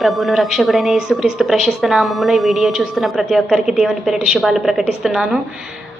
ప్రభును రక్షకుడైన యేసుక్రీస్తు ప్రశస్త నామములో ఈ వీడియో చూస్తున్న ప్రతి ఒక్కరికి దేవుని పేరిట శుభాలు ప్రకటిస్తున్నాను.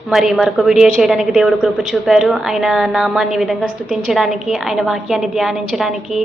మరి మరొక వీడియో చేయడానికి దేవుడు కృప చూపారు. ఆయన నామాన్ని విధంగా స్తుతించడానికి ఆయన వాక్యాన్ని ధ్యానించడానికి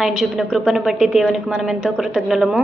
ఆయన చూపిన కృపను బట్టి దేవునికి మనం ఎంతో కృతజ్ఞులము.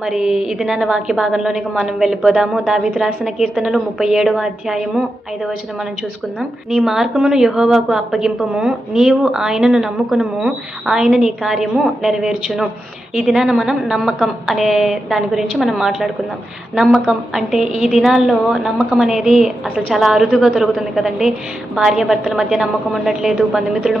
మరి ఇది నన్న వాక్య భాగంలోనికి మనం వెళ్ళిపోదాము. దావిది రాసిన కీర్తనలు ముప్పై ఏడవ అధ్యాయము ఐదవ వచనం మనం చూసుకుందాం. నీ మార్గమును యహోవాకు అప్పగింపము నీవు ఆయనను నమ్ముకునుము ఆయన నీ కార్యము నెరవేర్చును. ఈ దినాన మనం నమ్మకం అనే దాని గురించి మనం మాట్లాడుకుందాం. నమ్మకం అంటే ఈ దినాల్లో నమ్మకం అనేది అసలు చాలా అరుదుగా దొరుకుతుంది కదండి. భార్యాభర్తల మధ్య నమ్మకం ఉండట్లేదు బంధుమిత్రుల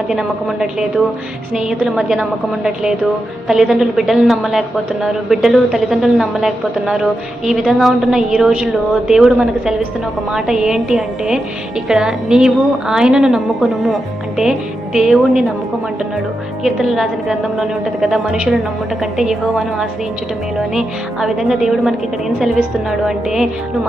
మధ్య నమ్మకం ఉండట్లేదు స్నేహితుల మధ్య నమ్మకం ఉండట్లేదు తల్లిదండ్రులు బిడ్డలను నమ్మలేకపోతున్నారు బిడ్డలు తల్లిదండ్రులు నమ్మలేకపోతున్నారు. ఈ విధంగా ఉంటున్న ఈ రోజుల్లో దేవుడు మనకు సెలవిస్తున్న ఒక మాట ఏంటి అంటే ఇక్కడ నీవు ఆయనను నమ్ముకొనుము. అంటే దేవుణ్ణి నమ్ముకోమంటున్నాడు. కీర్తనలు రాసిన గ్రంథంలోనే ఉంటుంది కదా మనుషులను నమ్ముట కంటే యహోవాను ఆశ్రయించుట అని ఆ విధంగా దేవుడు మనకి ఇక్కడ ఏం సెలవిస్తున్నాడు అంటే నువ్వు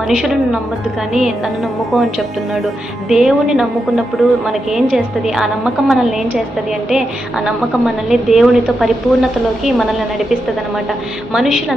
మనుషులను నమ్మొద్దు కానీ నన్ను నమ్ముకో అని చెప్తున్నాడు. దేవుణ్ణి నమ్ముకున్నప్పుడు మనకేం చేస్తుంది? ఆ నమ్మకం మనల్ని ఏం చేస్తుంది అంటే ఆ నమ్మకం మనల్ని దేవునితో పరిపూర్ణతలోకి మనల్ని నడిపిస్తుంది అనమాట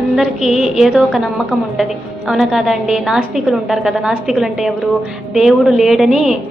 అందరికీ ఏదో ఒక నమ్మకం ఉంటుంది. అవునా కాదండి? నాస్తికులు ఉంటారు కదా. నాస్తికులు అంటే ఎవరు? దేవుడు లేడని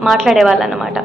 మాట్లాడేవాళ్ళు అనమాట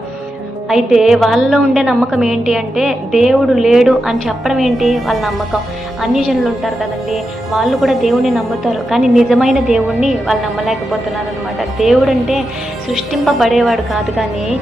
అయితే వాళ్ళలో ఉండే నమ్మకం ఏంటి అంటే దేవుడు లేడు అని చెప్పడం ఏంటి? వాళ్ళ నమ్మకం. అన్ని జనులు ఉంటారు కదండి. వాళ్ళు కూడా దేవుణ్ణి నమ్ముతారు. కానీ నిజమైన దేవుణ్ణి వాళ్ళు నమ్మలేకపోతున్నారు అనమాట దేవుడు అంటే సృష్టింపబడేవాడు కాదు కానీ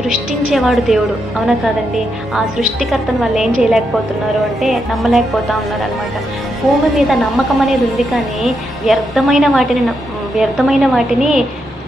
సృష్టించేవాడు దేవుడు. అవునా కాదండి? ఆ సృష్టికర్తను వాళ్ళు ఏం చేయలేకపోతున్నారు అంటే నమ్మలేకపోతా ఉన్నారు అనమాట భూమి మీద నమ్మకం అనేది ఉంది కానీ వ్యర్థమైన వాటిని నమ్- వ్యర్థమైన వాటిని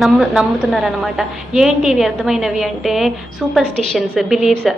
నమ్ము నమ్ముతున్నారనమాట ఏంటి వ్యర్థమైనవి అంటే సూపర్ స్టిషన్స్ బిలీఫ్స్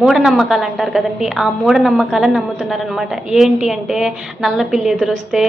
మూఢనమ్మకాలు అంటారు కదండి. ఆ మూఢనమ్మకాలను నమ్ముతున్నారనమాట ఏంటి అంటే నల్ల పిల్లి ఎదురొస్తే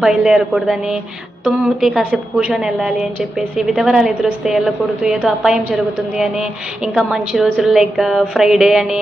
బయలుదేరకూడదని తుమ్మితే కాసేపు కూర్చొని వెళ్ళాలి అని చెప్పేసి విధవరాలు ఎదురొస్తే వెళ్ళకూడదు ఏదో అపాయం జరుగుతుంది అని ఇంకా మంచి రోజులు లైక్ ఫ్రైడే అని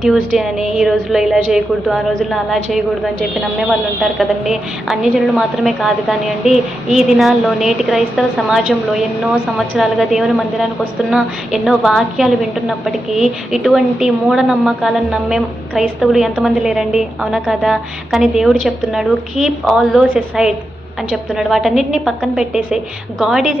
ట్యూస్డే అని ఈ రోజుల్లో ఇలా చేయకూడదు ఆ రోజుల్లో అలా చేయకూడదు అని చెప్పి నమ్మే వాళ్ళు ఉంటారు కదండి. అన్ని జనులు మాత్రమే కాదు కానివ్వండి ఈ దినాల్లో నేటి క్రైస్తవ సమాజంలో ఎన్నో సంవత్సరాలుగా దేవుని మందిరానికి వస్తున్న ఎన్నో వాక్యాలు వింటున్నప్పటికీ ఇటువంటి మూఢనమ్మకాలను నమ్మే క్రైస్తవులు ఎంతమంది లేరండి? అవునా కదా? కానీ దేవుడు చెప్తున్నాడు కీప్ ఆల్ దోస్ Decide. అని చెప్తున్నాడు. వాటన్నిటిని పక్కన పెట్టేసి. God is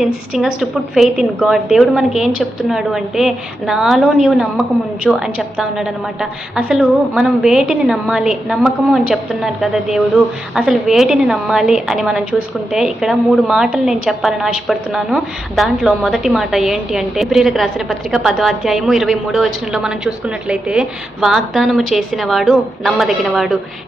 insisting us to put faith in God దేవుడు మనకి ఏం చెప్తున్నాడు అంటే నాలో నీవు నమ్మకం ఉంచు అని చెప్తా ఉన్నాడు అనమాట అసలు మనం వేటిని నమ్మాలి? నమ్మకము అని చెప్తున్నారు కదా దేవుడు. అసలు వేటిని నమ్మాలి అని మనం చూసుకుంటే ఇక్కడ మూడు మాటలు నేను చెప్పాలని ఆశపడుతున్నాను. దాంట్లో మొదటి మాట ఏంటి అంటే ప్రియులకు రాసిన పత్రిక పదో అధ్యాయము ఇరవై మూడో వచనంలో మనం చూసుకున్నట్లయితే వాగ్దానము చేసినవాడు నమ్మదగినవాడు.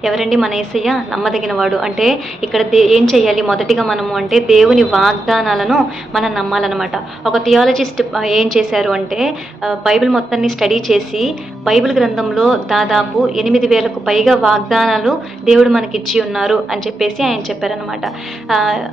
ఎవరండి మన ఏసయ్య? నమ్మదగినవాడు. అంటే ఇక్కడ దే ఏం చేయాలి మొదటిగా మనము అంటే దేవుని వాగ్దానాలను మనం నమ్మాలన్నమాట. ఒక థియాలజిస్ట్ ఏం చేశారు అంటే బైబిల్ మొత్తాన్ని స్టడీ చేసి బైబిల్ గ్రంథంలో దాదాపు ఎనిమిది వేలకు పైగా వాగ్దానాలు దేవుడు మనకిచ్చి ఉన్నారు అని చెప్పేసి ఆయన చెప్పారనమాట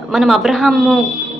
మనం అబ్రహాము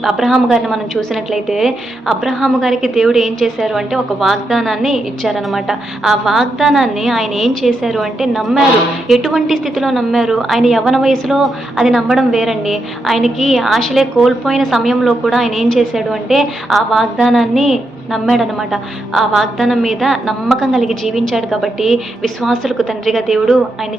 అబ్రహాం గారిని మనం చూసినట్లయితే అబ్రహాము గారికి దేవుడు ఏం చేశారు అంటే ఒక వాగ్దానాన్ని ఇచ్చారనమాట ఆ వాగ్దానాన్ని ఆయన ఏం చేశారు అంటే నమ్మారు. ఎటువంటి స్థితిలో నమ్మారు? ఆయన యవన వయసులో అది నమ్మడం వేరండి. ఆయనకి ఆశలే కోల్పోయిన సమయంలో కూడా ఆయన ఏం చేశాడు అంటే ఆ వాగ్దానాన్ని నమ్మాడనమాట. ఆ వాగ్దానం మీద నమ్మకం కలిగి జీవించాడు కాబట్టి విశ్వాసులకు తండ్రిగా దేవుడు ఆయన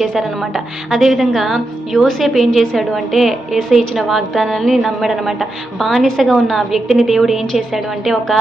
చేశారనమాట. అదేవిధంగా యోసేపు ఏం చేశాడు అంటే ఏసే ఇచ్చిన వాగ్దానాన్ని నమ్మాడనమాట. బానిసగా ఉన్న ఆ వ్యక్తిని దేవుడు ఏం చేశాడు అంటే ఒక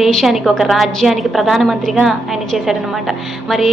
దేశానికి ఒక రాజ్యానికి ప్రధానమంత్రిగా ఆయన చేశాడనమాట. మరి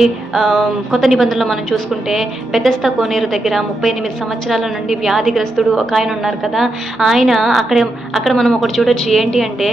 కొత్త నిబంధనలో మనం చూసుకుంటే బెదస్త కోనేరు దగ్గర ముప్పై ఎనిమిది సంవత్సరాల నుండి వ్యాధిగ్రస్తుడు ఒక ఆయన ఉన్నారు కదా. ఆయన అక్కడ అక్కడ మనం ఒకటి చూడొచ్చు ఏంటి అంటే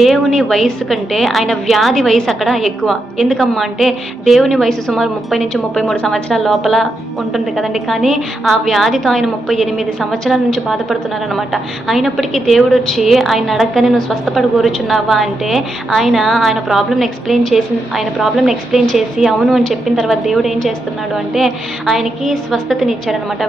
దేవుని వై వయసు కంటే ఆయన వ్యాధి వయసు అక్కడ ఎక్కువ. ఎందుకమ్మా అంటే దేవుని వయసు సుమారు ముప్పై నుంచి ముప్పై మూడు సంవత్సరాల లోపల ఉంటుంది కదండి. కానీ ఆ వ్యాధితో ఆయన ముప్పై ఎనిమిది సంవత్సరాల నుంచి బాధపడుతున్నారనమాట అయినప్పటికీ దేవుడు వచ్చి ఆయన అడగగానే నువ్వు స్వస్థపడి కోరుచున్నావా అంటే ఆయన ఆయన ప్రాబ్లమ్ని ఎక్స్ప్లెయిన్ చేసి ఆయన ప్రాబ్లమ్ని ఎక్స్ప్లెయిన్ చేసి అవును అని చెప్పిన తర్వాత దేవుడు ఏం చేస్తున్నాడు అంటే ఆయనకి స్వస్థతనిచ్చాడనమాట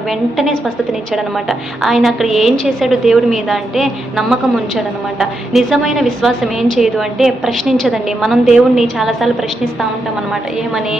వెంటనే స్వస్థతనిచ్చాడనమాట ఆయన అక్కడ ఏం చేశాడు దేవుడి మీద అంటే నమ్మకం ఉంచాడనమాట నిజమైన విశ్వాసం ఏం చేయదు అంటే ప్రశ్నించదండి. మనం దేవుణ్ణి చాలాసార్లు ప్రశ్నిస్తూ ఉంటాం అనమాట ఏమని?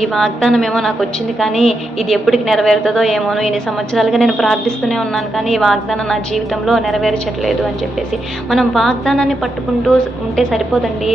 ఈ వాగ్దానం ఏమో నాకు వచ్చింది కానీ ఇది ఎప్పటికి నెరవేరుతుందో ఏమోనో ఇన్ని సంవత్సరాలుగా నేను ప్రార్థిస్తూనే ఉన్నాను కానీ ఈ వాగ్దానం నా జీవితంలో నెరవేర్చట్లేదు అని చెప్పేసి. మనం వాగ్దానాన్ని పట్టుకుంటూ ఉంటే సరిపోదండి.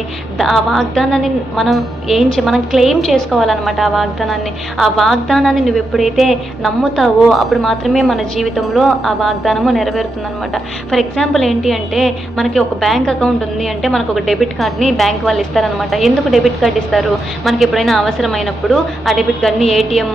ఆ వాగ్దానాన్ని మనం ఏం చే మనం క్లెయిమ్ చేసుకోవాలన్నమాట ఆ వాగ్దానాన్ని. ఆ వాగ్దానాన్ని నువ్వు ఎప్పుడైతే నమ్ముతావో అప్పుడు మాత్రమే మన జీవితంలో ఆ వాగ్దానము నెరవేరుతుందనమాట ఫర్ ఎగ్జాంపుల్ ఏంటి అంటే మనకి ఒక బ్యాంక్ అకౌంట్ ఉంది అంటే మనకు ఒక డెబిట్ కార్డ్ని బ్యాంక్ వాళ్ళు ఇస్తారనమాట ఎందుకు డెబిట్ కార్డ్ ఇస్తారు? మనకి ఎప్పుడైనా అవసరమైనప్పుడు ఆ డెబిట్ కార్డ్ని ఏటీఎం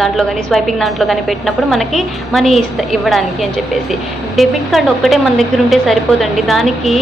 దాంట్లో కానీ స్వైపింగ్ దాంట్లో కానీ పెట్టినప్పుడు మనకి మనీ ఇస్త ఇవ్వడానికి అని చెప్పేసి. డెబిట్ కార్డ్ ఒక్కటే మన దగ్గర ఉంటే సరిపోదండి. దానికి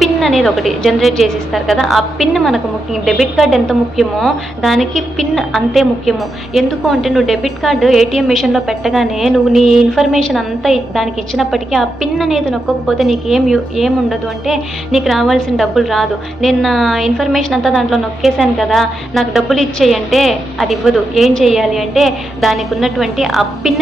పిన్ అనేది ఒకటి జనరేట్ చేసి ఇస్తారు కదా ఆ పిన్ మనకు ముఖ్యం. డెబిట్ కార్డ్ ఎంత ముఖ్యమో దానికి పిన్ అంతే ముఖ్యము. ఎందుకు అంటే నువ్వు డెబిట్ కార్డు ఏటీఎం మిషన్లో పెట్టగానే నువ్వు నీ ఇన్ఫర్మేషన్ అంతా దానికి ఇచ్చినప్పటికీ ఆ పిన్ అనేది నొక్కకపోతే నీకు ఏం ఏముండదు అంటే నీకు రావాల్సిన డబ్బులు రాదు. నేను నా ఇన్ఫర్మేషన్ అంతా దాంట్లో నొక్కేశాను కదా నాకు డబ్బులు ఇచ్చేయంటే అది ఇవ్వదు. ఏం చేయాలి అంటే దానికి ఉన్నటువంటి ఆ పిన్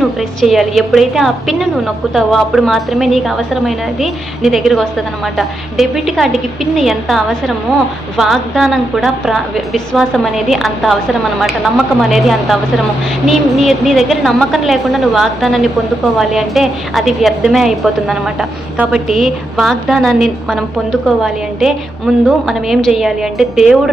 నువ్వు ప్రెస్ చేయాలి. ఎప్పుడైతే ఆ పిన్ నువ్వు నొక్కుతావో అప్పుడు మాత్రమే నీకు అవసరమైనది నీ దగ్గరికి వస్తుంది అనమాట డెబిట్ కార్డుకి పిన్ ఎంత అవసరమో వాగ్దానం కూడా ప్రా విశ్వాసం అనేది అంత అవసరం అనమాట నమ్మకం అనేది అంత అవసరము. నీ నీ నీ దగ్గర నమ్మకం లేకుండా నువ్వు వాగ్దానాన్ని పొందుకోవాలి అంటే అది వ్యర్థమే అయిపోతుంది అనమాట కాబట్టి వాగ్దానాన్ని మనం పొందుకోవాలి అంటే ముందు మనం ఏం చేయాలి అంటే దేవుడు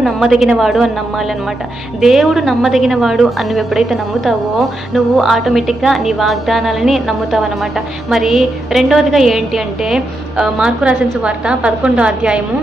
నమ్మదగిన వాడు అని నమ్మాలన్నమాట. దేవుడు నమ్మదగిన వాడు అని నువ్వు ఎప్పుడైతే నమ్ముతావో నువ్వు ఆటోమేటిక్గా నీ వాగ్దానాలని నమ్ముతావు అనమాట మరి రెండవదిగా ఏంటి అంటే మార్కు రాసిన వార్త పదకొండు అధ్యాయము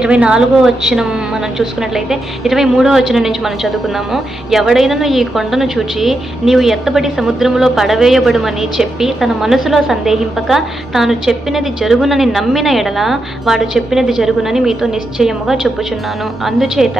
ఇరవై నాలుగో వచ్చిన మనం చూసుకున్నట్లయితే ఇరవై మూడో వచ్చిన నుంచి మనం చదువుకుందాము. ఎవడైనను ఈ కొండను చూచి నీవు ఎత్తబడి సముద్రంలో పడవేయబడుమని చెప్పి తన మనసులో సందేహింపక తాను చెప్పినది జరుగునని నమ్మిన ఎడల వాడు చెప్పినది జరుగునని మీతో నిశ్చయముగా చెప్పుచున్నాను. అందుచేత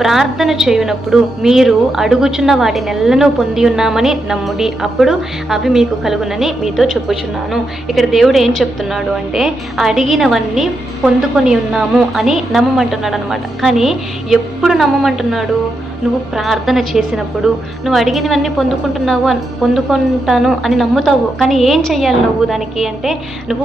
ప్రార్థన చేయునప్పుడు మీరు అడుగుచున్న వాటి నెలను పొంది ఉన్నామని నమ్ముడి అప్పుడు అవి మీకు కలుగునని మీతో చెప్పుచున్నాను. ఇక్కడ దేవుడు ఏం చెప్తున్నాడు అంటే అడిగినవన్నీ పొందుకొని ఉన్నాము అని నమ్మమంటున్నాడు అనమాట కానీ ఎప్పుడు నమ్మమంటున్నాడు? నువ్వు ప్రార్థన చేసినప్పుడు నువ్వు అడిగినవన్నీ పొందుకుంటున్నావు అని పొందుకుంటాను అని నమ్ముతావు. కానీ ఏం చెయ్యాలి నువ్వు దానికి అంటే నువ్వు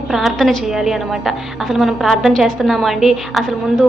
ప్రార్థన చేయాలి అనమాట అసలు మనం ప్రార్థన చేస్తున్నామా అండి? అసలు ముందు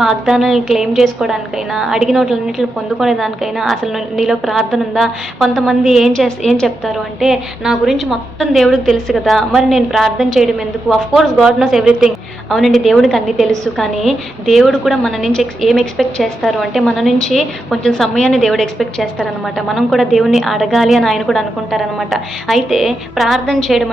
వాగ్దానాన్ని క్లెయిమ్ చేసుకోవడానికైనా అడిగిన వాటిలన్నింటిని పొందుకునే దానికైనా అసలు నీలో ప్రార్థన ఉందా? కొంతమంది ఏం చేస్ ఏం చెప్తారు అంటే నా గురించి మొత్తం దేవుడికి తెలుసు కదా మరి నేను ప్రార్థన చేయడం ఎందుకు? Of course God knows everything అవునండి దేవుడికి అన్నీ తెలుసు. కానీ దేవుడు కూడా మన నుంచి ఎక్స్ ఏం ఎక్స్పెక్ట్ చేస్తారు అంటే మన నుంచి కొంచెం సమయాన్ని దేవుడు ఎక్స్పెక్ట్ చేస్తారనమాట మనం కూడా దేవుణ్ణి అడగాలి అని ఆయన కూడా అనుకుంటారనమాట అయితే ప్రార్థన చేయడం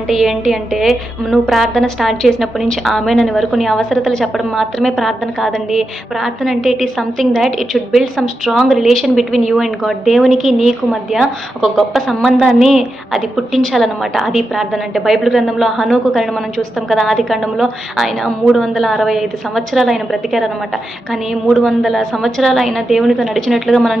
అంటే ఏంటి అంటే నువ్వు ప్రార్థన స్టార్ట్ చేసినప్పటి నుంచి ఆమెనని వరకు నీ అవసరతలు చెప్పడం మాత్రమే ప్రార్థన కాదండి. ప్రార్థన అంటే it is something that it should build some strong relation between you and God దేవునికి నీకు మధ్య ఒక గొప్ప సంబంధాన్ని అది పుట్టించాలన్నమాట. అది ప్రార్థన అంటే బైబిల్ గ్రంథంలో హనోకు కరణ మనం చూస్తాం కదా ఆది కాండంలో ఆయన మూడు వందల అరవై ఐదు సంవత్సరాలు ఆయన బ్రతికారనమాట కానీ మూడు వందల సంవత్సరాలు ఆయన దేవునితో నడిచినట్లుగా మనం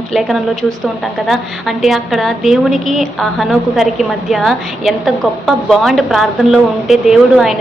లేఖనంలో చూస్తూ ఉంటాం కదా. అంటే అక్కడ దేవునికి ఆ హనోకు గారికి మధ్య ఎంత గొప్ప బాండ్ ప్రార్థనలో ఉంటే దేవుడు ఆయన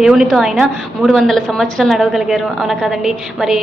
దేవునితో ఆయన మూడు వందల సంవత్సరాలు నడవగలిగారు. అవునా కదండి? మరి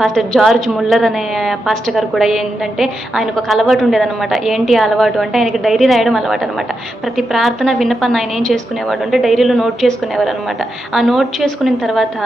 పాస్టర్ జార్జ్ ముల్లర్ అనే పాస్టర్ గారు కూడా ఏంటంటే ఆయనకు ఒక అలవాటు ఉండేదన్నమాట. ఏంటి అలవాటు అంటే ఆయనకి డైరీ రాయడం అలవాటు అనమాట ప్రతి ప్రార్థన విన్నపాన్ని ఆయన ఏం చేసుకునేవాడు అంటే డైరీలో నోట్ చేసుకునేవారు అనమాట ఆ నోట్ చేసుకున్న తర్వాత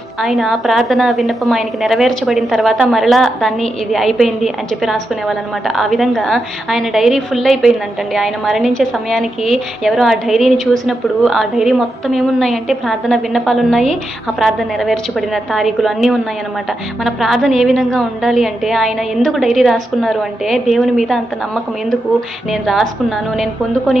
ఆయన ప్రార్థన విన్నపం ఆయనకి నెరవేర్చబడిన తర్వాత మరలా దాన్ని ఇది అయిపోయింది అని చెప్పి రాసుకునేవాళ్ళు అనమాట ఆ విధంగా ఆయన డైరీ ఫుల్ అయిపోయిందంటండి. ఆయన మరణించే సమయానికి ఎవరో ఆ డైరీని చూసినప్పుడు ఆ డైరీ మొత్తం ఏమున్నాయంటే ప్రార్థన విన్నపాలు ఉన్నాయి ఆ ప్రార్థన నెరవేర్చబడిన తారీఖులు అన్నీ ఉన్నాయి అనమాట మన ప్రార్థన ఏ విధంగా ఉండాలి అంటే ఆయన ఎందుకు డైరీ రాసుకున్నారు అంటే దేవుని మీద అంత నమ్మకం ఎందుకు? నేను రాసుకున్నాను నేను పొందుకొని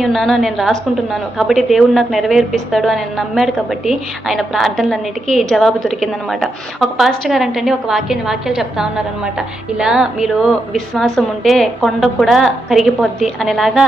ఉన్నాను నేను రాసుకుంటున్నాను. కాబట్టి దేవుడు నాకు నెరవేర్పిస్తాడు అని నమ్మాడు కాబట్టి ఆయన ప్రార్థనలన్నిటికీ జవాబు దొరికిందనమాట ఒక పాస్టర్ గారు అంటే ఒక వాక్యాన్ని వాక్యాలు చెప్తా ఉన్నారనమాట ఇలా మీలో విశ్వాసం ఉంటే కొండ కూడా కరిగిపోద్ది అనేలాగా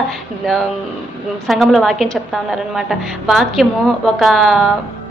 సంఘంలో వాక్యం చెప్తా ఉన్నారనమాట వాక్యము ఒక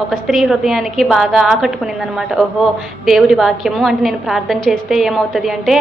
ఒక స్త్రీ హృదయానికి బాగా ఆకట్టుకునిందనమాట. ఓహో దేవుడి వాక్యము అంటే నేను ప్రార్థన చేస్తే ఏమవుతుంది అంటే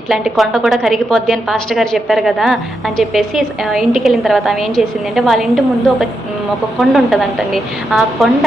ఇట్లాంటి కొండ కూడా కరిగిపోద్ది అని పాస్టర్ గారు చెప్పారు కదా అని చెప్పేసి ఇంటికి వెళ్ళిన తర్వాత ఆమె ఏం చేసింది అంటే వాళ్ళ ఇంటి ముందు ఒక ఒక కొండ ఉంటుందంటండి. ఆ కొండ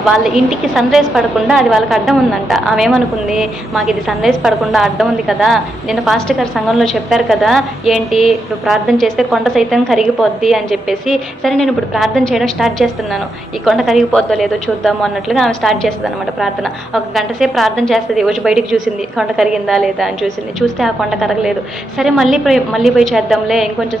వాళ్ళ ఇంటికి సన్ రైజ్ పడకుండా అది వాళ్ళకి అడ్డం ఉందంట. ఆమె ఏమనుకుంది మాకు ఇది సన్ రైజ్ పడకుండా అడ్డం ఉంది కదా. నిన్న పాస్టర్ గారు సంఘంలో చెప్పారు కదా ఏంటి ఇప్పుడు ప్రార్థన చేస్తే కొండ సైతం కరిగిపోద్ది అని చెప్పేసి సరే నేను ఇప్పుడు ప్రార్థన చేయడం స్టార్ట్ చేస్తున్నాను. ఈ కొండ కరిగిపోద్ది పోద్దో లేదో చూద్దాము అన్నట్లుగా ఆమె స్టార్ట్ చేస్తుంది అనమాట ప్రార్థన. ఒక గంట సేపు ప్రార్థన చేస్తుంది. వచ్చి బయటికి చూసింది కొండ కరిగిందా లేదా అని చూసింది. చూస్తే ఆ కొండ కరగలేదు. సరే మళ్ళీ మళ్ళీ పోయి చేద్దాంలే ఇంకొంచెం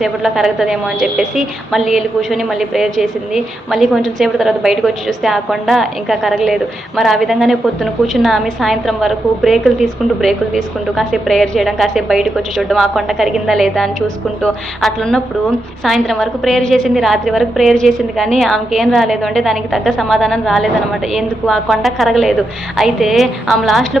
సేపట్లో కరగతుందేమో అని చెప్పేసి మళ్ళీ వెళ్ళి కూర్చొని మళ్ళీ ప్రేయర్ చేసింది. మళ్ళీ కొంచెం సేపటి తర్వాత బయటకు వచ్చి చూస్తే ఆ కొండ ఇంకా కరగలేదు. మరి ఆ విధంగానే పొద్దున కూర్చున్న ఆమె సాయంత్రం వరకు బ్రేకులు తీసుకుంటూ బ్రేకులు తీసుకుంటూ కాసేపు ప్రేయర్ చేయడం కాసేపు బయటకు వచ్చి చూడడం ఆ కొండ కరిగిందా లేదా అని చూసుకుంటూ అట్లున్నప్పుడు సాయంత్రం వరకు ప్రేయర్ చేసింది రాత్రి వరకు ప్రేయర్ చేసింది కానీ ఆమెకి ఏం రాలేదు అంటే దానికి తగ్గ సమాధానం రాలేదనమాట ఎందుకు? ఆ కొండ కరగలేదు. అయితే ఆమె లాస్ట్లో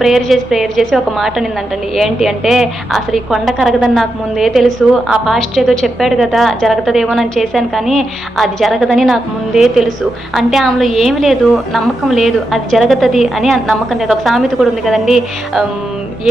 ప్రేయర్ చేసి ప్రేయర్ చేసి ఒక మాట నిందంటండి ఏంటి అంటే అసలు ఈ కొండ కరగదని నాకు ముందే తెలుసు. ఆ పాస్టర్ ఏదో చెప్పాడు కదా జరగతదేమో అని చేశాను కానీ అది జరగదని నాకు ముందే తెలుసు. అంటే ఆమెలో ఏమి లేదు నమ్మకం లేదు అది జరగతది అని నమ్మకం లేదు. ఒక సామెత కూడా ఉంది కదండి.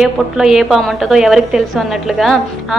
ఏ పుట్లో ఏ పాము ఉంటుందో ఎవరికి తెలుసు అన్నట్లుగా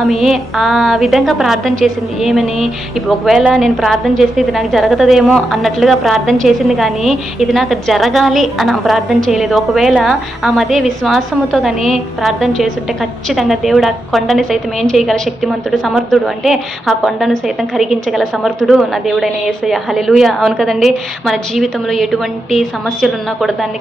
ఆమె ఆ విధంగా ప్రార్థన చేసింది. ఏమని? ఇప్పుడు ఒకవేళ నేను ప్రార్థన చేస్తే ఇది నాకు జరగతదేమో అన్నట్లుగా ప్రార్థన చేసింది కానీ ఇది నాకు జరగాలి అని ప్రార్థన చేయలేదు. ఒకవేళ ఆమె అదే విశ్వాసముతో కానీ ప్రార్థన చేస్తుంటే ఖచ్చితంగా దేవుడు ఆ కొండని సైతం ఏం చేయగల శక్తిమంతుడు సమర్థుడు అంటే ఆ కొండను సైతం కరిగించగల సమర్థుడు నా దేవుడైన ఏసయ్య. హలెలుయ అవును కదండి. మన జీవితంలో ఎటువంటి సమస్యలు ఉన్నా కూడా దాన్ని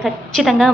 ఖచ్చితంగా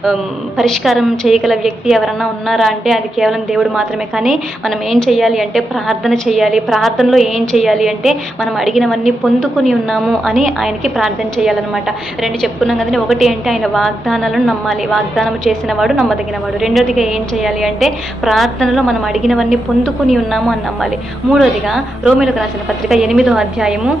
పరిష్కారం చేయగల వ్యక్తి ఎవరన్నా ఉన్నారా అంటే అది కేవలం దేవుడు మాత్రమే. కానీ మనం ఏం చేయాలి అంటే ప్రార్థన చేయాలి. ప్రార్థనలో ఏం చేయాలి అంటే మనం అడిగినవన్నీ పొందుకుని ఉన్నాము అని ఆయనకి ప్రార్థన చేయాలన్నమాట. రెండు చెప్పుకున్నాం కదండి ఒకటి అంటే ఆయన వాగ్దానాలను నమ్మాలి. వాగ్దానం చేసిన వాడు నమ్మదగినవాడు. రెండోదిగా ఏం చేయాలి అంటే ప్రార్థనలో మనం అడిగినవన్నీ పొందుకుని ఉన్నాము అని నమ్మాలి. మూడోదిగా రోమిలకు రాసిన పత్రిక ఎనిమిదో అధ్యాయము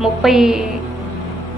ముప్పై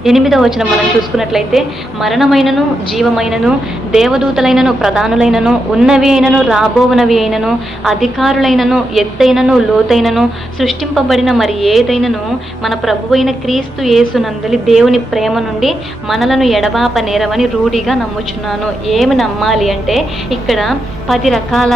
ఎనిమిదో వచనం మనం చూసుకున్నట్లయితే మరణమైనను జీవమైనను దేవదూతలైనను ప్రధానులైనను ఉన్నవి అయినను రాబోవునవి అయినను అధికారులైనను ఎత్తైనను లోతైనను సృష్టింపబడిన మరి ఏదైనను మన ప్రభువైన క్రీస్తు యేసునందలి దేవుని ప్రేమ నుండి మనలను ఎడబాప నేరవని రూఢిగా నమ్ముచున్నాను. ఏమి నమ్మాలి అంటే ఇక్కడ పది రకాల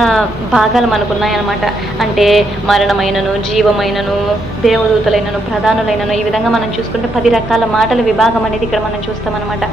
భాగాలు మనకు ఉన్నాయన్నమాట అంటే మరణమైనను జీవమైనను దేవదూతలైనను ప్రధానులైనను ఈ విధంగా మనం చూసుకుంటే పది రకాల మాటలు విభాగం అనేది ఇక్కడ మనం చూస్తామన్నమాట.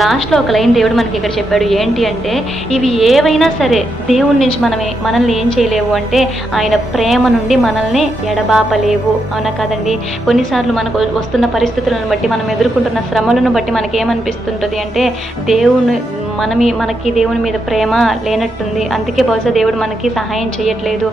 లాస్ట్లో ఒక లైన్ దేవుడు మనకి ఇక్కడ చెప్పాడు ఏంటి అంటే ఇవి ఏవైనా సరే దేవుడి నుంచి మనం మనల్ని ఏం చేయలేవు అంటే ఆయన ప్రేమ నుండి మనల్ని ఎడబాపలేవు. అవునా కదండి? కొన్నిసార్లు మనకు వస్తున్న పరిస్థితులను బట్టి మనం ఎదుర్కొంటున్న శ్రమలను బట్టి మనకేమనిపిస్తుంటుంది అంటే దేవుని మనమి మనకి దేవుని మీద ప్రేమ లేనట్టుంది. అందుకే బహుశా దేవుడు మనకి సహాయం చేయట్లేదు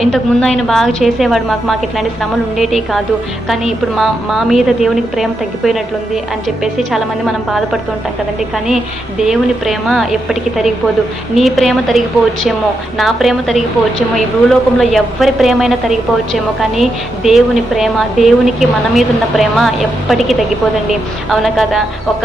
ఇంతకు ముందు ఆయన బాగా చేసేవాడు మాకు మాకు ఇట్లాంటి శ్రమలు ఉండేటివి కాదు. కానీ ఇప్పుడు మా మా మీద దేవునికి ప్రేమ తగ్గిపోయినట్లుంది అని చెప్పేసి చాలామంది మనం బాధపడుతూ ఉంటాం కదండి. కానీ దేవుని ప్రేమ ఎప్పటికీ తరిగిపోదు. నీ ప్రేమ తరిగిపోవచ్చేమో నా ప్రేమ తరిగిపోవచ్చేమో ఈ భూలోకంలో ఎవరి ప్రేమైనా తరిగిపోవచ్చేమో. కానీ దేవుని ప్రేమ దేవునికి మన మీద ఉన్న ప్రేమ ఎప్పటికీ తగ్గిపోదండి. అవునా కదా? ఒక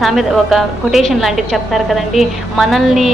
సామెత ఒక కొటేషన్ లాంటిది చెప్తారు? కదండి. మనల్ని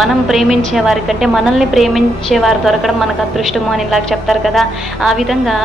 మనం ప్రేమించే వారి కంటే మనల్ని ప్రేమించే వారు దొరకడం మనకు అదృష్టము అని ఇలాగ చెప్తారు కదా. ఆ విధంగా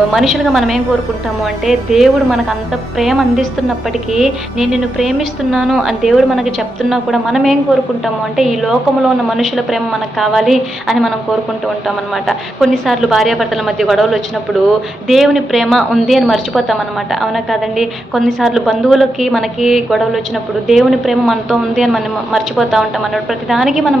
మనుషులుగా మనం ఏం కోరుకుంటాము అంటే దేవుడు మనకు అంత ప్రేమ అందిస్తున్నప్పటికీ నేను నిన్ను ప్రేమిస్తున్నాను అని దేవుడు మనకి చెప్తున్నా కూడా మనం ఏం కోరుకుంటాము అంటే ఈ లోకంలో ఉన్న మనుషుల ప్రేమ మనకు కావాలి అని మనం కోరుకుంటూ ఉంటాం అనమాట కొన్నిసార్లు భార్యాభర్తల మధ్య గొడవలు వచ్చినప్పుడు దేవుని ప్రేమ ఉంది అని మర్చిపోతాం అనమాట అవునా కాదండి? కొన్నిసార్లు బంధువులకి మనకి గొడవలు వచ్చినప్పుడు దేవుని ప్రేమ మనతో ఉంది అని మనం మర్చిపోతూ ఉంటాం అన్నాడు ప్రతిదానికి మనం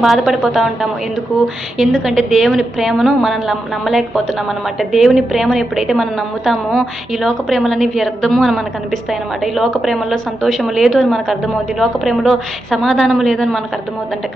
బాధపడిపోతూ ఉంటాము. ఎందుకు? ఎందుకంటే దేవుని ప్రేమను మనం నమ్మలేకపోతున్నాం అనమాట దేవుని ప్రేమను ఎప్పుడైతే మనం నమ్ముతామో ఈ లోక ప్రేమలన్నీ వ్యర్థము అని మనకు అనిపిస్తాయి అనమాట ఈ లోక ప్రేమలో సంతోషము లేదు అని మనకు అర్థమవుతుంది లోక ప్రేమలో సమాధానము లేదు అని మనకు అర్థమవుతుంది అంటే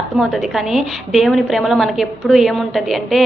అర్థమవుతుంది. కానీ దేవుని ప్రేమలో మనకి ఎప్పుడు ఏముంటుంది అంటే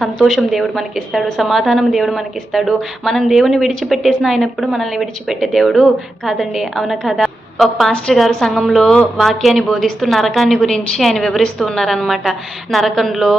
సంతోషం దేవుడు మనకి ఇస్తాడు సమాధానం దేవుడు మనకి ఇస్తాడు మనం దేవుని విడిచిపెట్టేసిన ఆయనప్పుడు మనల్ని విడిచిపెట్టే దేవుడు కాదండి. అవునా కదా? ఒక పాస్టర్ గారు సంఘంలో వాక్యాన్ని బోధిస్తూ నరకాన్ని గురించి ఆయన వివరిస్తూ ఉన్నారనమాట నరకంలో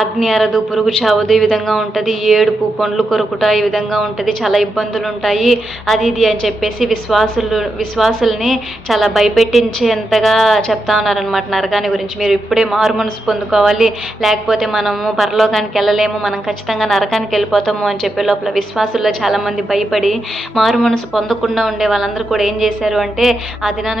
అగ్ని అరదు పురుగు చావదు ఈ విధంగా ఉంటుంది. ఏడుపు పండ్లు కొరుకుట ఈ విధంగా ఉంటుంది. చాలా ఇబ్బందులు ఉంటాయి అది ఇది అని చెప్పేసి విశ్వాసులు విశ్వాసుల్ని చాలా భయపెట్టించేంతగా చెప్తా ఉన్నారనమాట నరకాన్ని గురించి. మీరు ఇప్పుడే మారు మనసు పొందుకోవాలి. లేకపోతే మనము పరలోకానికి వెళ్ళలేము. మనం ఖచ్చితంగా నరకానికి వెళ్ళిపోతాము అని చెప్పే లోపల విశ్వాసుల్లో చాలామంది భయపడి మారు మనసు పొందకుండా ఉండే వాళ్ళందరూ కూడా ఏం చేశారు అంటే ఆ దినాన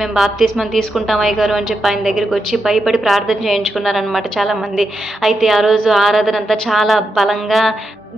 మేము బాప్తిస్మం తీసుకుంటాం అయ్యగారు అని చెప్పి ఆయన దగ్గరికి వచ్చి భయపడి ప్రార్థన చేయించుకున్నారనమాట చాలామంది. అయితే ఆ రోజు ఆరాధన అంతా చాలా బలంగా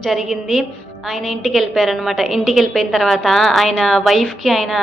జరిగింది. ఆయన ఇంటికి వెళ్ళిపోయారనమాట ఇంటికి వెళ్ళిపోయిన తర్వాత ఆయన వైఫ్కి ఆయన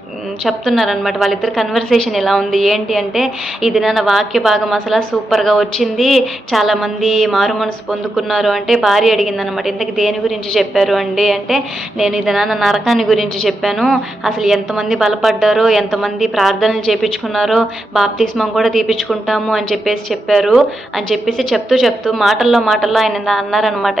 చెప్తున్నారనమాట వాళ్ళిద్దరు కన్వర్సేషన్ ఎలా ఉంది ఏంటి అంటే ఇది నా వాక్య భాగం అసలు సూపర్గా వచ్చింది. చాలామంది మారు మనసు పొందుకున్నారు అంటే భార్య అడిగిందనమాట ఇంతకు దేని గురించి చెప్పారు అండి? అంటే నేను ఇది నాన్న నరకాన్ని గురించి చెప్పాను. అసలు ఎంతమంది బలపడ్డారో ఎంతమంది ప్రార్థనలు చేపించుకున్నారో బాప్తిస్మం కూడా తీపించుకుంటాము అని చెప్పేసి చెప్పారు. అని చెప్పేసి చెప్తూ చెప్తూ మాటల్లో మాటల్లో ఆయన అన్నారనమాట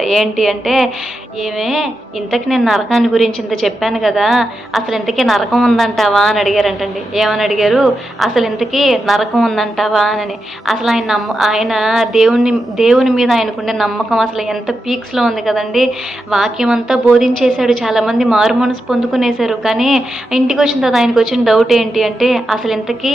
ఏంటి అంటే ఏమే ఇంతకి నేను నరకాన్ని గురించి ఇంత చెప్పాను కదా అసలు ఇంతకీ నరకం ఉందంటావా అని అడిగారంటండి. ఏమని అడిగారు? అసలు ఇంతకీ నరకం ఉందంటావా అని అసలు ఆయన నమ్మ ఆయన దేవుని దేవుని మీద ఆయనకుండే నమ్మకం అసలు ఎంత పీక్స్లో ఉంది కదండి. వాక్యం అంతా బోధించేశాడు చాలామంది మారు మనసు పొందుకునేశారు. కానీ ఇంటికి వచ్చిన తర్వాత ఆయనకు వచ్చిన డౌట్ ఏంటి అంటే అసలు ఇంతకీ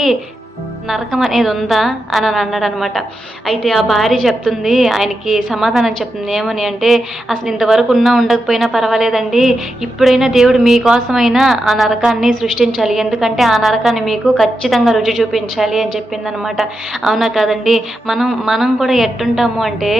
నరకం అనేది ఉందా అని అని అన్నాడు అనమాట అయితే ఆ భార్య చెప్తుంది ఆయనకి సమాధానం చెప్తుంది ఏమని అంటే అసలు ఇంతవరకు ఉన్నా ఉండకపోయినా పర్వాలేదండి. ఇప్పుడైనా దేవుడు మీకోసమైనా ఆ నరకాన్ని సృష్టించాలి. ఎందుకంటే ఆ నరకాన్ని మీకు ఖచ్చితంగా రుచి చూపించాలి అని చెప్పిందనమాట. అవునా కాదండి? మనం మనం కూడా ఎట్టుంటాము అంటే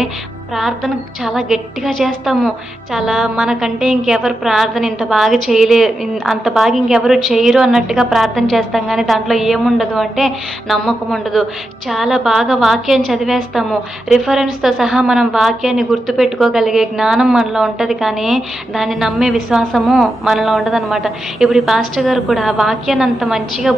ప్రార్థన చాలా గట్టిగా చేస్తాము. చాలా మనకంటే ఇంకెవరు ప్రార్థన ఇంత బాగా చేయలే అంత బాగా ఇంకెవరు చేయరు అన్నట్టుగా ప్రార్థన చేస్తాం. కానీ దాంట్లో ఏముండదు అంటే నమ్మకం ఉండదు. చాలా బాగా వాక్యం చదివేస్తాము. రిఫరెన్స్తో సహా మనం వాక్యాన్ని గుర్తుపెట్టుకోగలిగే జ్ఞానం మనలో ఉంటుంది. కానీ దాన్ని నమ్మే విశ్వాసము మనలో ఉండదన్నమాట. ఇప్పుడు ఈ పాస్టర్ గారు కూడా వాక్యాన్ని అంత మంచిగా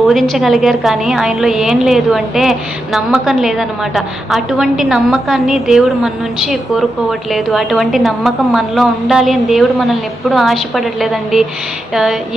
బోధించగలిగారు. కానీ ఆయనలో ఏం లేదు అంటే నమ్మకం లేదనమాట అటువంటి నమ్మకాన్ని దేవుడు మన నుంచి కోరుకోవట్లేదు. అటువంటి నమ్మకం మనలో ఉండాలి అని దేవుడు మనల్ని ఎప్పుడూ ఆశపడట్లేదండి.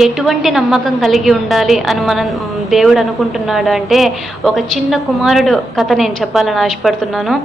ఎటువంటి నమ్మకం కలిగి ఉండాలి అని మనం దేవుడు అనుకుంటున్నాడు అంటే ఒక చిన్న కుమారుడు కథ నేను చెప్పాలని ఆశపడుతున్నాను.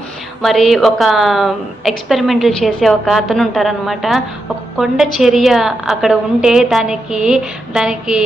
మరి ఒక ఎక్స్పెరిమెంట్లు చేసే ఒక అతను ఉంటారనమాట ఒక కొండ చర్య అక్కడ ఉంటే దానికి దానికి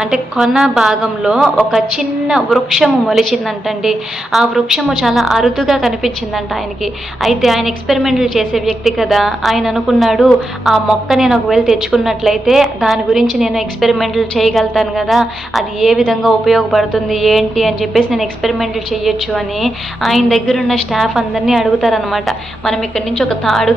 అంటే కొన భాగంలో ఒక చిన్న వృక్షము మొలిచిందంటండి. ఆ వృక్షము చాలా అరుదుగా కనిపించిందంట ఆయనకి. అయితే ఆయన ఎక్స్పెరిమెంట్లు చేసే వ్యక్తి కదా ఆయన అనుకున్నాడు ఆ మొక్క నేను ఒకవేళ తెచ్చుకున్నట్లయితే దాని గురించి నేను ఎక్స్పెరిమెంట్లు చేయగలుగుతాను కదా అది ఏ విధంగా ఉపయోగపడుతుంది ఏంటి? అని చెప్పేసి నేను ఎక్స్పెరిమెంట్లు చేయొచ్చు అని ఆయన దగ్గర ఉన్న స్టాఫ్ అందరినీ అడుగుతారనమాట మనం ఇక్కడి నుంచి ఒక తాడు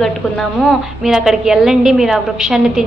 కట్టుకుందాము మీరు అక్కడికి వెళ్ళండి మీరు ఆ వృక్షాన్ని తి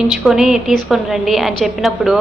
ఎంచుకొని తీసుకొని రండి అని చెప్పినప్పుడు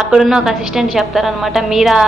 అక్కడున్న ఒక అసిస్టెంట్ చెప్తారనమాట మీరు ఆ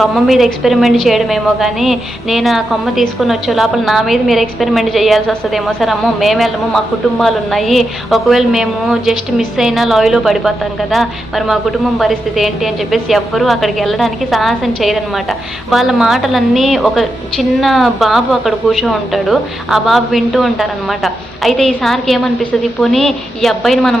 కొమ్మ మీద ఎక్స్పెరిమెంట్ చేయడమేమో కానీ నేను ఆ కొమ్మ తీసుకుని వచ్చే లోపల నా మీద మీరు ఎక్స్పెరిమెంట్ చేయాల్సి వస్తుందేమో సార్. అమ్మో మేము వెళ్ళము మా కుటుంబాలు ఉన్నాయి. ఒకవేళ మేము జస్ట్ మిస్ అయినా లాయలో పడిపోతాం కదా మరి మా కుటుంబం పరిస్థితి ఏంటి అని చెప్పేసి ఎవ్వరూ అక్కడికి వెళ్ళడానికి సాహసం చేయరనమాట. వాళ్ళ మాటలన్నీ ఒక చిన్న బాబు అక్కడ కూర్చో ఉంటాడు. ఆ బాబు వింటూ ఉంటారనమాట. అయితే ఈ సార్కి ఏమనిపిస్తుంది? పోనీ ఈ అబ్బాయిని మనం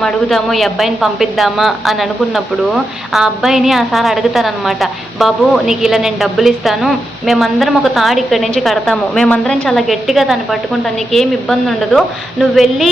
అడుగుదాము ఈ అబ్బాయిని పంపిద్దామా అని అనుకున్నప్పుడు ఆ అబ్బాయిని ఆ సార్ అడుగుతారనమాట. బాబు నీకు ఇలా నేను డబ్బులు ఇస్తాను మేమందరం ఒక తాడు ఇక్కడి నుంచి కడతాము. మేమందరం చాలా గట్టిగా దాన్ని పట్టుకుంటాం. నీకేం ఇబ్బంది ఉండదు. నువ్వు వెళ్ళి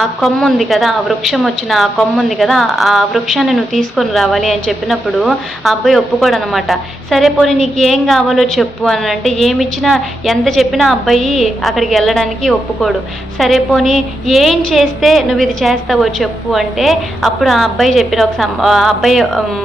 ఆ కొమ్మ ఉంది కదా ఆ వృక్షం వచ్చిన ఆ కొమ్మ ఉంది కదా ఆ వృక్షాన్ని నువ్వు తీసుకొని రావాలి అని చెప్పినప్పుడు ఆ అబ్బాయి ఒప్పుకోడు అనమాట సరే పోనీ నీకు ఏం కావాలో చెప్పు అని అంటే ఏమి ఇచ్చినా ఎంత చెప్పినా ఆ అబ్బాయి అక్కడికి వెళ్ళడానికి ఒప్పుకోడు. సరే పోనీ ఏం చేస్తే నువ్వు ఇది చేస్తావో చెప్పు అంటే అప్పుడు ఆ అబ్బాయి చెప్పిన ఒక సం- అబ్బాయి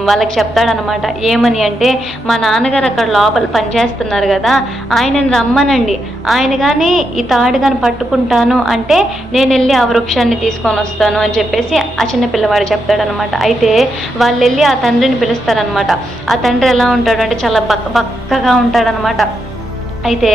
వాళ్ళకి చెప్తాడనమాట. ఏమని అంటే మా నాన్నగారు అక్కడ లోపల పనిచేస్తున్నారు కదా ఆయనని రమ్మనండి. ఆయన కానీ ఈ తాడు కానీ పట్టుకుంటాను అంటే నేను వెళ్ళి ఆ వృక్షాన్ని తీసుకొని వస్తాను అని చెప్పేసి ఆ చిన్న పిల్లవాడు చెప్తాడనమాట. అయితే వాళ్ళు వెళ్ళి ఆ తండ్రిని పిలుస్తారనమాట. ఆ తండ్రి ఎలా ఉంటాడు అంటే చాలా బక్క బక్కగా ఉంటాడనమాట. అయితే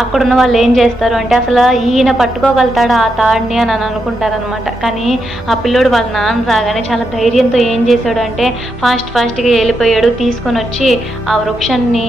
అక్కడున్న వాళ్ళు ఏం చేస్తారు అంటే అసలు ఈయన పట్టుకోగలుగుతాడా ఆ తాడిని అని అని అనుకుంటారనమాట కానీ ఆ పిల్లోడు వాళ్ళ నాన్న రాగానే చాలా ధైర్యంతో ఏం చేశాడు అంటే ఫాస్ట్ ఫాస్ట్గా వెళ్ళిపోయాడు తీసుకొని వచ్చి ఆ వృక్షాన్ని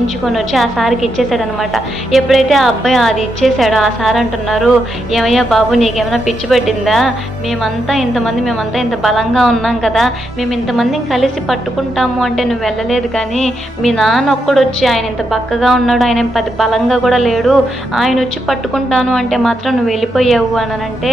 ఇంచుకొని వచ్చి ఆ సార్కి ఇచ్చేసాడనమాట ఎప్పుడైతే ఆ అబ్బాయి అది ఇచ్చేసాడో ఆ సార్ అంటున్నారు ఏమయ్యా బాబు నీకేమైనా పిచ్చి పట్టిందా? మేమంతా ఇంతమంది మేమంతా ఇంత బలంగా ఉన్నాం కదా మేము ఇంతమందిని కలిసి పట్టుకుంటాము అంటే నువ్వు వెళ్ళలేదు కానీ మీ నాన్న ఒక్కడు వచ్చి ఆయన ఇంత బక్కగా ఉన్నాడు ఆయన ఆయన పది బలంగా కూడా లేడు. ఆయన వచ్చి పట్టుకుంటాను అంటే మాత్రం నువ్వు వెళ్ళిపోయావు అని అంటే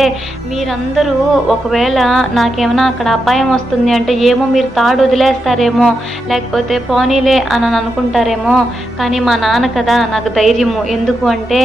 మీరందరూ ఒకవేళ నాకేమైనా అక్కడ అపాయం వస్తుంది అంటే ఏమో మీరు తాడు వదిలేస్తారేమో లేకపోతే పోనీలే అని అని అనుకుంటారేమో. కానీ మా నాన్న కదా నాకు ధైర్యము. ఎందుకు అంటే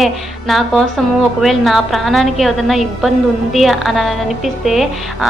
నా కోసము ఒకవేళ నా ప్రాణానికి ఏదైనా ఇబ్బంది ఉంది అని అనిపిస్తే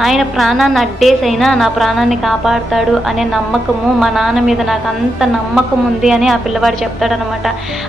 ఆయన ప్రాణాన్ని అడ్డేసైనా నా ప్రాణాన్ని కాపాడుతాడు అనే నమ్మకము మా నాన్న మీద నాకు అంత నమ్మకం ఉంది అని ఆ పిల్లవాడు చెప్తాడనమాట.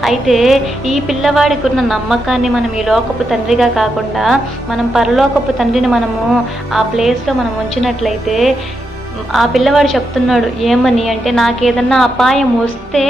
అయితే ఈ పిల్లవాడికి ఉన్న నమ్మకాన్ని మనం ఈ లోకపు తండ్రిగా కాకుండా మనం పరలోకపు తండ్రిని మనము ఆ ప్లేస్లో మనం ఉంచినట్లయితే ఆ పిల్లవాడు చెప్తున్నాడు ఏమని? అంటే నాకేదన్నా అపాయం వస్తే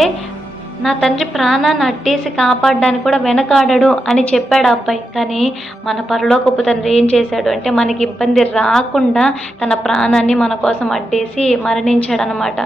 నా తండ్రి ప్రాణాన్ని అట్టేసి కాపాడడానికి కూడా వెనకాడడు అని చెప్పాడు ఆ అబ్బాయి. కానీ మన పరలోకపు తండ్రి ఏం చేశాడు అంటే మనకి ఇబ్బంది రాకుండా తన ప్రాణాన్ని మన కోసం అడ్డేసి మరణించాడు అనమాట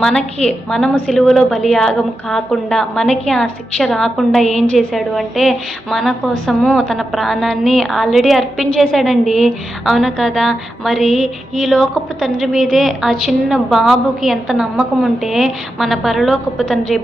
మనకి మనము సిలువలో బలియాగం కాకుండా మనకి ఆ శిక్ష రాకుండా ఏం చేశాడు అంటే మన కోసము తన ప్రాణాన్ని ఆల్రెడీ అర్పించేశాడండి. అవునా కదా? మరి ఈ లోకపు తండ్రి మీదే ఆ చిన్న బాబుకి ఎంత నమ్మకం ఉంటే మన పరలోకపు తండ్రి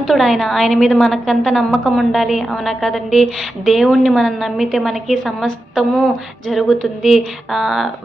భగవంతుడు ఆయన ఆయన మీద మనకంత నమ్మకం ఉండాలి. అవునా కదండి? దేవుణ్ణి మనం నమ్మితే మనకి సమస్తము జరుగుతుంది.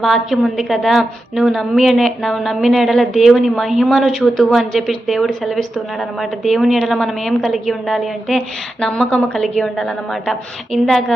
వాక్యం ఉంది కదా. నువ్వు నమ్మి నువ్వు నమ్మిన ఎడల దేవుని మహిమను చూతువు అని చెప్పి దేవుడు సెలవిస్తున్నాడు అనమాట దేవుని ఎడల మనం ఏం కలిగి ఉండాలి అంటే నమ్మకము కలిగి ఉండాలన్నమాట. ఇందాక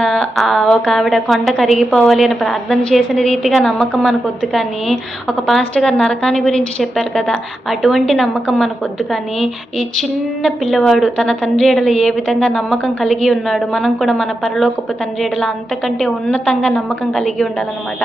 ఒక ఆవిడ కొండ కరిగిపోవాలి అని ప్రార్థన చేసిన రీతిగా నమ్మకం మనకు వద్దు కానీ ఒక పాస్టర్ గారు నరకాన్ని గురించి చెప్పారు కదా. అటువంటి నమ్మకం మనకు వద్దు కానీ ఈ చిన్న పిల్ల పిల్లవాడు తన తండ్రి ఎడల ఏ విధంగా నమ్మకం కలిగి ఉన్నాడు మనం కూడా మన పరలోకపు తండ్రి ఎడల అంతకంటే ఉన్నతంగా నమ్మకం కలిగి ఉండాలన్నమాట.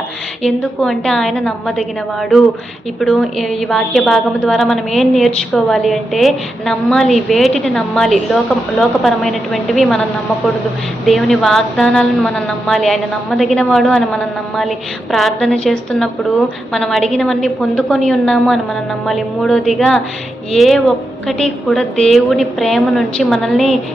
ఎందుకు అంటే ఆయన నమ్మదగినవాడు. ఇప్పుడు ఈ- వాక్య భాగం ద్వారా మనం ఏం నేర్చుకోవాలి అంటే నమ్మాలి వేటిని నమ్మాలి లోకం లోకపరమైనటువంటివి మనం నమ్మకూడదు. దేవుని వాగ్దానాలను మనం నమ్మాలి. ఆయన నమ్మదగినవాడు అని మనం నమ్మాలి. ప్రార్థన చేస్తున్నప్పుడు మనం అడిగినవన్నీ పొందుకొని ఉన్నాము అని మనం నమ్మాలి. మూడోదిగా ఏ ఒక్కటి కూడా దేవుని ప్రేమ నుంచి మనల్ని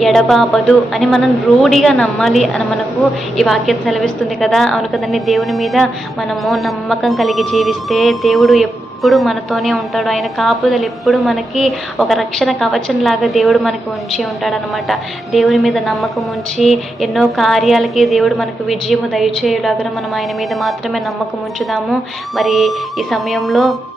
ఎడబాపదు అని మనం రూఢిగా నమ్మాలి అని మనకు ఈ వాక్యం సెలవిస్తుంది కదా. అవును కదండి దేవుని మీద మనము నమ్మకం కలిగి జీవిస్తే దేవుడు ఎప్పుడు మనతోనే ఉంటాడు. ఆయన కాపుదలు ఎప్పుడు మనకి ఒక రక్షణ కవచం లాగా దేవుడు మనకు ఉంచి ఉంటాడనమాట దేవుని మీద నమ్మకం ఉంచి ఎన్నో కార్యాలకి దేవుడు మనకు విజయము దయచేయడాగా మనం ఆయన మీద మాత్రమే నమ్మకం ఉంచుదాము. మరి ఈ సమయంలో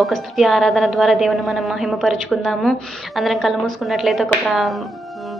ఒక స్థుతి ఆరాధన ద్వారా దేవుని మనం మహిమపరుచుకుందాము. అందరం కళ్ళు మూసుకున్నట్లయితే ఒక ప్రా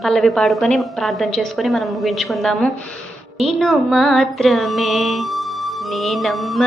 పల్లవి పాడుకొని ప్రార్థన చేసుకొని మనం ముగించుకుందాము. నేను మాత్రమే నేనమ్మానయ్యా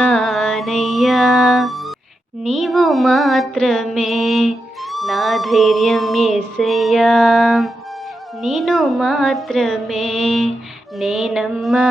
నీవు మాత్రమే నా ధైర్యం ఏసయ్యా. నేను మాత్రమే నేనమ్మానయ్యా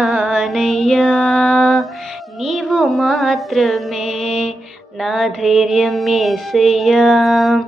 నీవు మాత్రమే నా ధైర్యం ఏసయ్యా.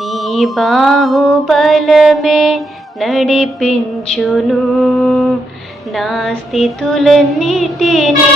నీ బాహుబలమే నడిపించును. నా స్థితులన్నిటినీ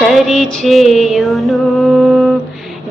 సరిచేయును.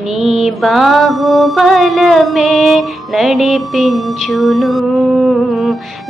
నీ బాహుబలమే నడిపించును.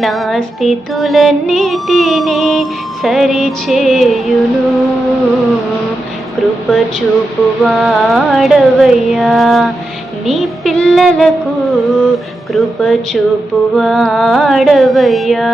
నా స్థితులన్నిటినీ సరిచేయును. కృప చూపువాడవయ్యా. నీ పిల్లలకు కృప చూపువాడవయ్యా.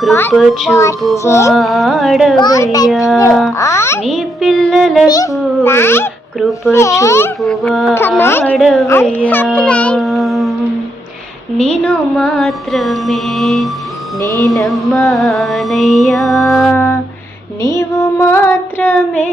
కృప చూపువాడవయ్యా. నీ పిల్లలకు కృప చూపువాడవయ్యా. నేను మాత్రమే నేనమ్మానయ్యా. నీవు మాత్రమే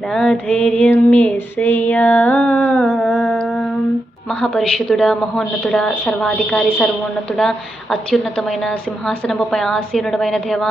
నా ధైర్యం ఏసయ్యా. మహాపరిషుతుడా మహోన్నతుడా సర్వాధికారి సర్వోన్నతుడా అత్యున్నతమైన సింహాసనముపై ఆసీనుడమైన దేవ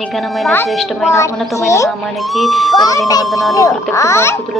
నిఘనమైన శ్రేష్టమైన ఉన్నతమైన నామానికి వెలువైన వందనాలు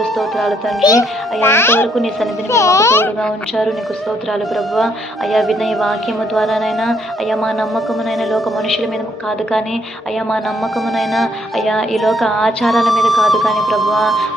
స్తోత్రాలు తండ్రి. అయ్యా ఇంతవరకు నీ సన్నిధిని మాకు తోడుగా ఉంచారు. నీకు స్తోత్రాలు ప్రభు అయ్యా వినయ వాక్యము ద్వారానైనా అయ్యా మా నమ్మకమునైనా లోక మనుషుల మీద కాదు కానీ అయ్యా మా నమ్మకమునైనా అయ్యా ఈ లోక ఆచారాల మీద కాదు కానీ ప్రభు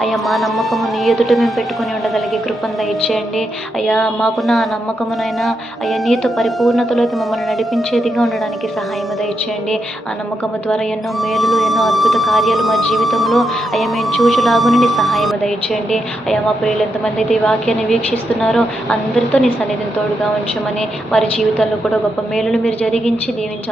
అయ్యా మా నమ్మకము నీ ఎదుట మేము పెట్టుకొని ఉండగలిగే కృపను దయచేయండి. అయ్యా మాకున్న ఆ నమ్మకమునైనా అయ్యా నీతో పరిపూర్ణతలోకి మమ్మల్ని నడిపించేదిగా ఉండడానికి సహాయం దయచేయండి. ఆ నమ్మకము ద్వారా ఎన్నో మేలులు ఎన్నో అద్భుత కార్యాలు మా జీవితంలో అయ్యా మేము చూచులాగునని సహాయం దయచేయండి. అయ్యా మా ప్రియులు ఎంతమంది అయితే ఈ వాక్యాన్ని వీక్షిస్తున్నారో అందరితో నీ సన్నిధిని తోడుగా ఉంచమని వారి జీవితాల్లో కూడా గొప్ప మేలులు మీరు జరిగించి దీవించి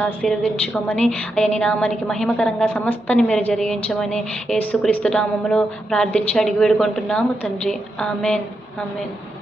ఆశీర్వదించుకోమని అయ్యా నీ నామానికి మహిమకరంగా సమస్తాన్ని మీరు జరిగించమని యేసుక్రీస్తు నామంలో ప్రార్థించి అడిగి వేడుకుంటున్నాము తండ్రి. ఆమెన్. ఆమెన్.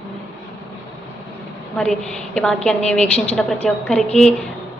మరి ఈ వాక్యాన్ని వీక్షించిన ప్రతి ఒక్కరికి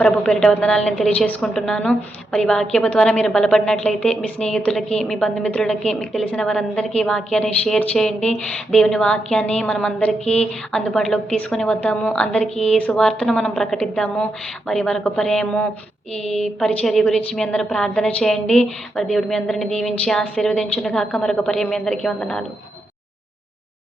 ప్రభు పేరిట వందనాలు నేను తెలియజేసుకుంటున్నాను. మరి వాక్యపు ద్వారా మీరు బలపడినట్లయితే మీ స్నేహితులకి మీ బంధుమిత్రులకి మీకు తెలిసిన వారందరికీ ఈ వాక్యాన్ని షేర్ చేయండి. దేవుని వాక్యాన్ని మనం అందరికీ అందుబాటులోకి తీసుకొని వద్దాము. అందరికీ ఈ సువార్తను మనం ప్రకటిద్దాము. మరి మరొక పర్యాయము ఈ పరిచర్య గురించి మీ అందరూ ప్రార్థన చేయండి. మరి దేవుడు మీ అందరిని దీవించి ఆశీర్వదించును కాక మరొక పర్యాయం మీ అందరికీ వందనాలు.